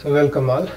So welcome all.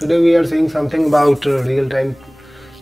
Today we are seeing something about uh, real-time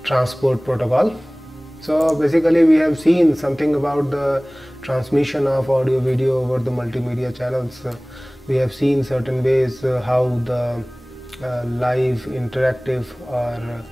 transport protocol. So basically we have seen something about the transmission of audio video over the multimedia channels. Uh, we have seen certain ways uh, how the uh, live interactive or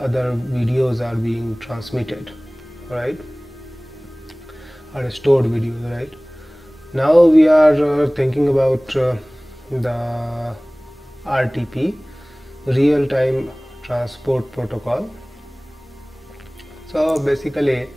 other videos are being transmitted, right? Or stored videos, right? Now we are uh, thinking about uh, the RTP, real time transport protocol. So basically,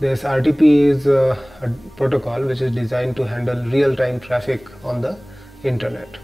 this RTP is uh, a protocol which is designed to handle real time traffic on the internet.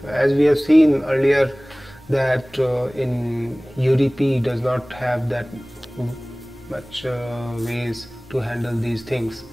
So, as we have seen earlier, that uh, in UDP does not have that much uh, ways to handle these things,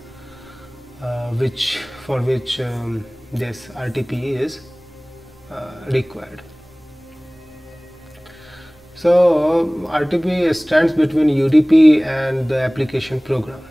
uh, which for which um, this RTP is uh, required. So RTP stands between UDP and the application program.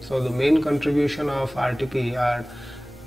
So the main contribution of RTP are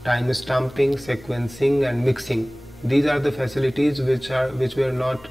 time stamping, sequencing and mixing. These are the facilities which are which were not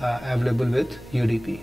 uh, available with UDP,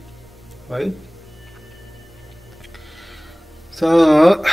right? So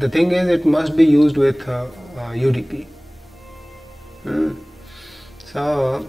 the thing is it must be used with uh, uh, UDP. Hmm. So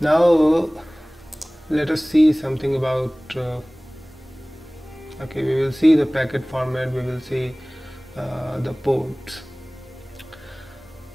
now let us see something about uh, okay we will see the packet format we will see uh, the ports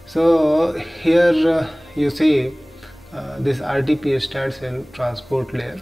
so here uh, you see uh, this RTP stands in transport layer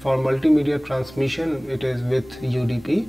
for multimedia transmission it is with UDP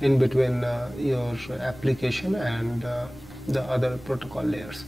in between uh, your application and uh, the other protocol layers.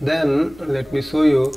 Then let me show you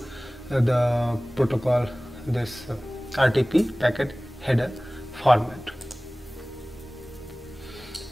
uh, the protocol this RTP packet header format.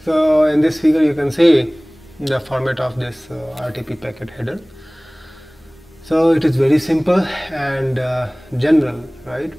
So in this figure you can see the format of this uh, RTP packet header. So it is very simple and uh, general right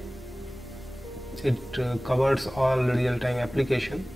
it uh, covers all real-time application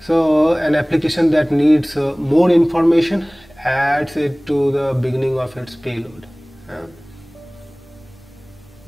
so an application that needs uh, more information adds it to the beginning of its payload. Yeah.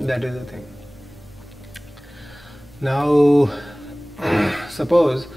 That is the thing. Now, suppose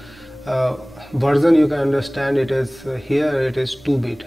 uh, version you can understand it is uh, here it is 2 bit.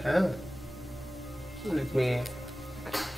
Let me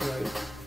write.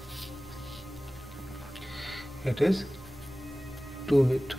It is 2 bit.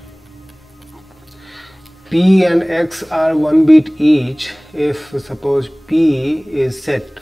P and X are 1 bit each if suppose P is set.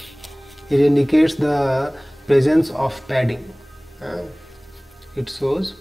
It indicates the presence of padding. Uh, it shows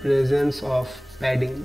presence of padding.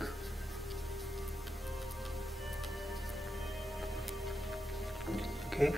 Okay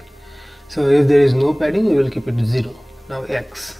so if there is no padding we will keep it 0 now X.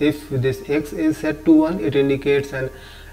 If this x is set to 1 it indicates an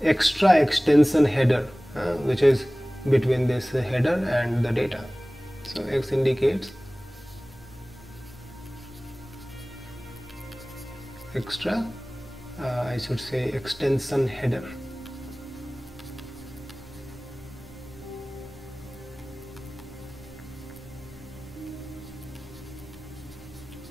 extra extension header uh, which is between this header and the data. So x indicates extra uh, I should say extension header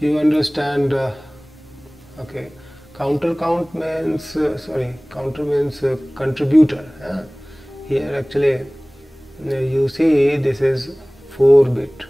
you understand uh, okay. Counter count means uh, sorry counter means uh, contributor here actually uh, you see this is 4 bit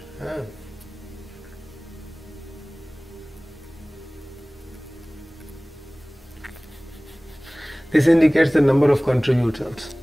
this indicates the number of contributors.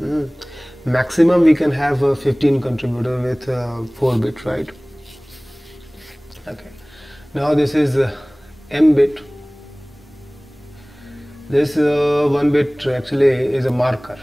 Mm. maximum we can have uh, 15 contributor with uh, 4 bit right? Okay now this is uh, m bit. This uh, one bit actually is a marker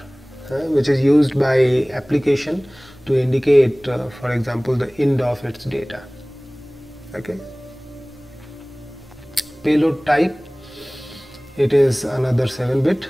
uh, which is used by application to indicate uh, for example the end of its data. Okay? Payload type it is another 7 bit.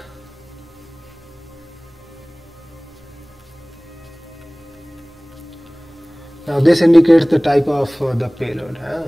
Now this indicates the type of uh, the payload huh?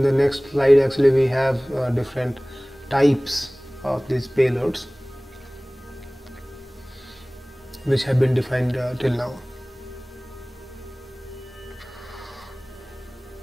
Uh, in the next slide actually we have uh, different types of these payloads which have been defined uh, till now.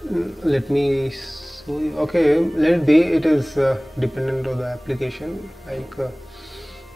Mm, let me show you okay let it be it is uh, dependent on the application. Like uh,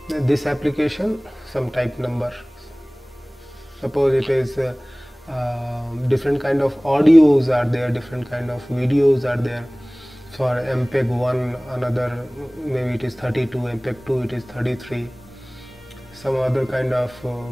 this application some type number. Suppose it is uh, different kind of audios are there different kind of videos are there. For mpeg 1 another maybe it is 32 mpeg 2 it is 33 some other kind of uh,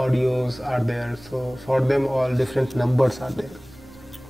audios are there. So for them all different numbers are there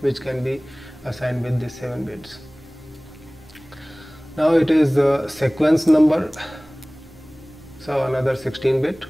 which can be assigned with these 7 bits. Now it is the sequence number. So another 16 bit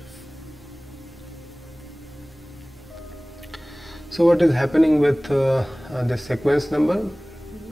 so what is happening with uh, uh, the sequence number?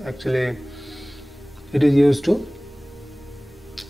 Actually it is used to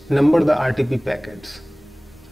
number the RTP packets.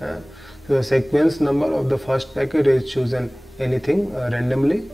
Uh, so the sequence number of the first packet is chosen anything uh, randomly.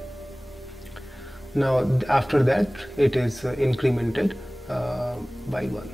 Now after that it is uh, incremented uh, by one.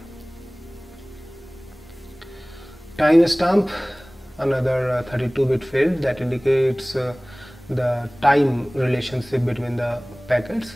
Timestamp another 32-bit uh, field that indicates the time relationship between the packets.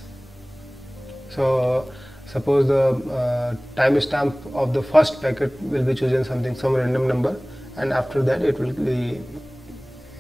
So suppose the uh, timestamp of the first packet will be chosen something some random number and after that it will be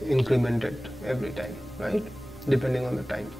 incremented every time right? Depending on the time.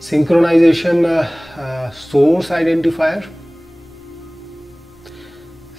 Synchronization uh, uh, source identifier.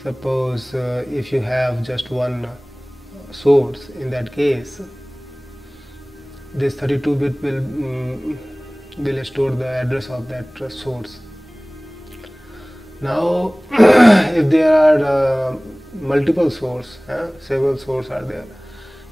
Suppose uh, if you have just one source in that case this 32 bit will um, will store the address of that uh, source. Now if there are uh, multiple source uh, several source are there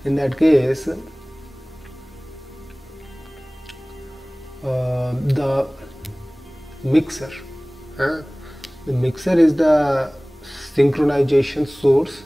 in that case uh, the mixer the mixer is the synchronization source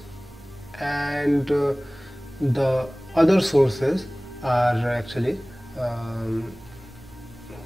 and uh, the other sources are actually um,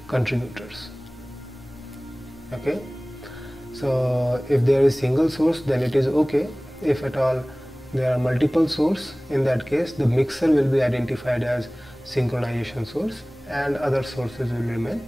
contributors. Okay? So if there is single source then it is okay. If at all there are multiple source in that case the mixer will be identified as synchronization source and other sources will remain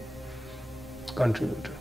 contributor.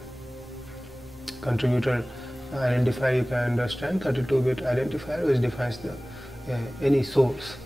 Contributor identifier you can understand 32 bit identifier which defines the uh, any source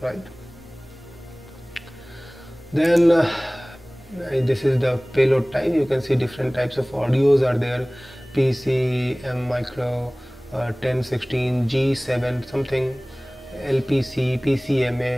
right then uh, this is the payload type. You can see different types of audios are there. Pc m micro uh, 10 16 g7 something. Lpc pcma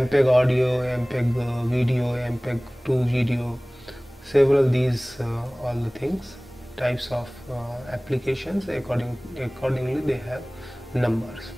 mpeg audio mpeg uh, video mpeg 2 video. Several these uh, all the things types of uh, applications according accordingly they have numbers.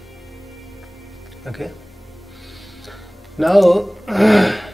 Okay? Now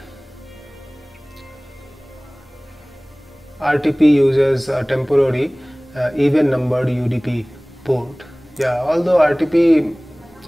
RTP uses a temporary uh, even numbered UDP port. Yeah, although RTP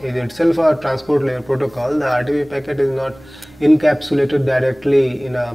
is itself a transport layer protocol, the RTP packet is not encapsulated directly in a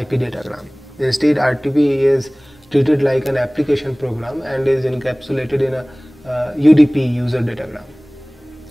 IP datagram. Instead, RTP is treated like an application program and is encapsulated in a uh, UDP user datagram.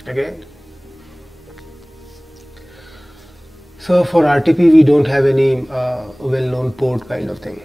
Okay. So for RTP, we don't have any uh, well-known port kind of thing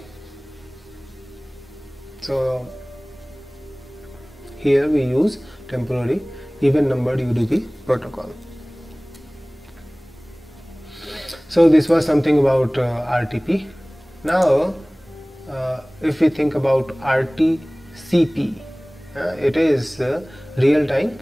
so here we use temporary even numbered UDP protocol. So this was something about uh, RTP now uh, if we think about RTCP uh, it is real-time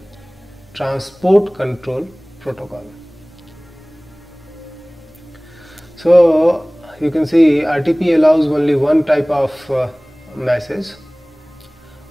transport control protocol. So you can see RTP allows only one type of uh, message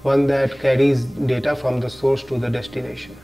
one that carries data from the source to the destination.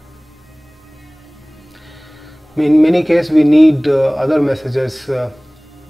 In many cases we need uh, other messages uh,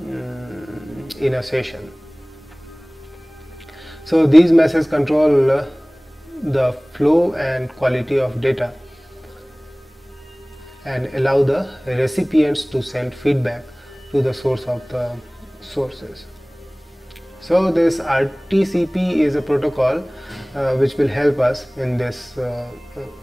mm, in a session. So these messages control uh, the flow and quality of data and allow the recipients to send feedback to the source of the sources so this RTCP is a protocol uh, which will help us in this uh,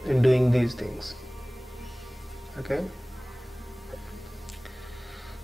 in doing these things. Okay?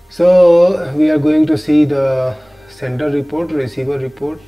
So we are going to see the sender report receiver report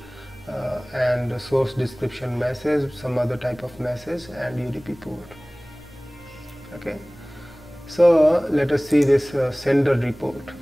uh, and source description message some other type of message and UDP port. Okay? So let us see this uh, sender report.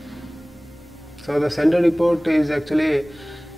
So the sender report is actually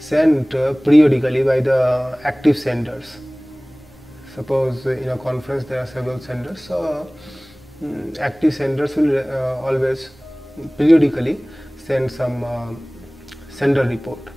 sent uh, periodically by the active senders suppose in a conference there are several senders so um, active senders will uh, always periodically send some uh, sender report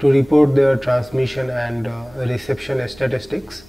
to report their transmission and uh, reception statistics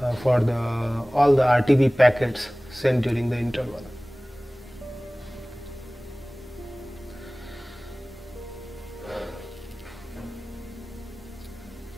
uh, for the all the RTP packets sent during the interval.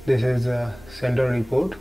This is a sender report.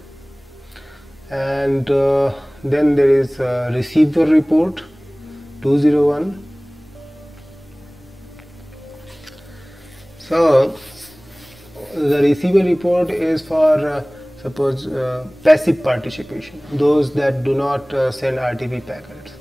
And uh, then there is a receiver report 201 so the receiver report is for uh, suppose uh, passive participation those that do not uh, send RTP packets.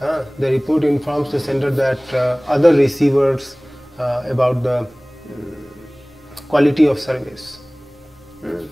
Uh, the report informs the sender that uh, other receivers uh, about the quality of service mm.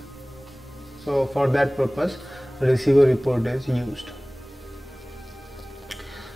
so for that purpose receiver report is used.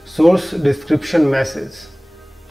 Source description message.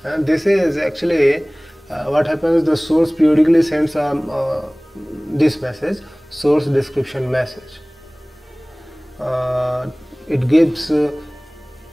And this is actually uh, what happens the source periodically sends um, uh, this message source description message. Uh, it gives uh,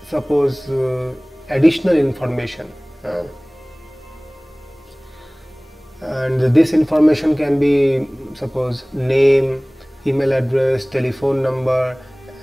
suppose uh, additional information and this information can be suppose name email address telephone number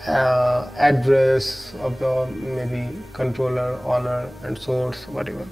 uh, address of the maybe controller owner and source whatever.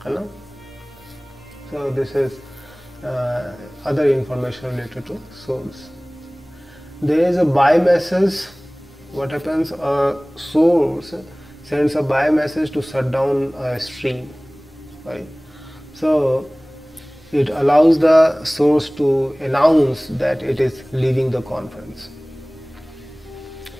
Hello? So this is uh, other information related to source. There is a bye message what happens? A source sends a bye message to shut down a stream right? So it allows the source to announce that it is leaving the conference.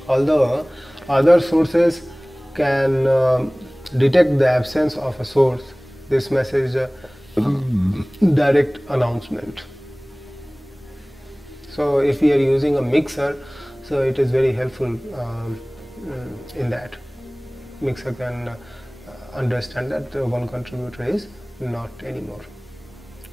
Although other sources can uh, detect the absence of a source this message uh, direct announcement. So if we are using a mixer so it is very helpful um, in that. Mixer can uh, understand that one contributor is not anymore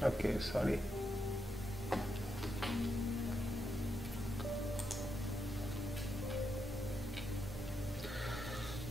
okay sorry.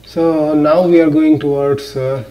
So now we are going towards uh,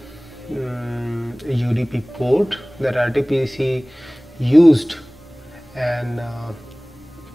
um, UDP port that RTPC used an uh,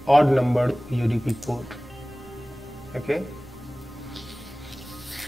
odd numbered UDP port. Okay?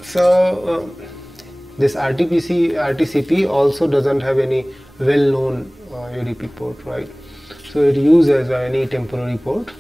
So uh, this RTPC RTCP also doesn't have any well-known uh, UDP port right? So it uses any temporary port.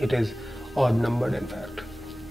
It is odd numbered in fact.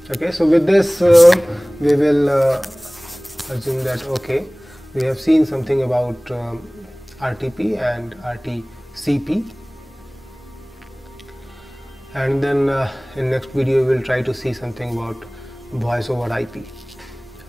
Okay so with this uh, we will uh, assume that okay we have seen something about um, RTP and RTCP and then uh, in next video we'll try to see something about voice over IP you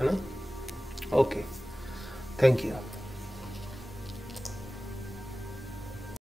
know? okay. Thank you